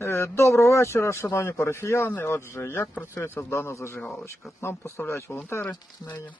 Е, Доброго вечора, шановні парафіяни. Отже, як працює ця дана зажигалочка? Нам поставляють волонтери неї.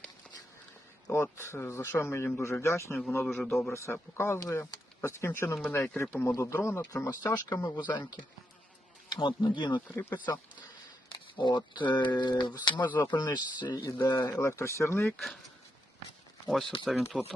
От, е, за що ми їм дуже вдячні, вона дуже добре все показує. Ось таким чином ми неї кріпимо до дрона трьома стяжками вузенькі. От, надійно кріпиться. От, е, в самій запальничці йде електросірник. Ось оце він тут.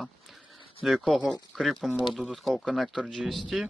До якого кріпимо додатковий коннектор GST.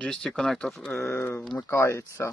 GST-коннектор е, вмикається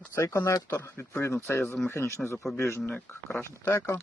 в цей коннектор. Відповідно, це є механічний запобіжник крашдетека.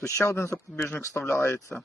Тут ще один запобіжник вставляється.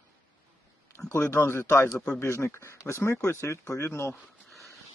Коли дрон злітає, запобіжник висмикується і відповідно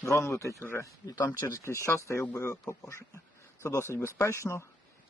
дрон летить вже. І там через якийсь час стає бойове положення. Це досить безпечно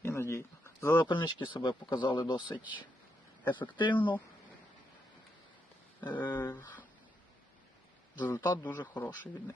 і надійно. Запальнички себе показали досить ефективно. Е, Результат дуже хороший від них.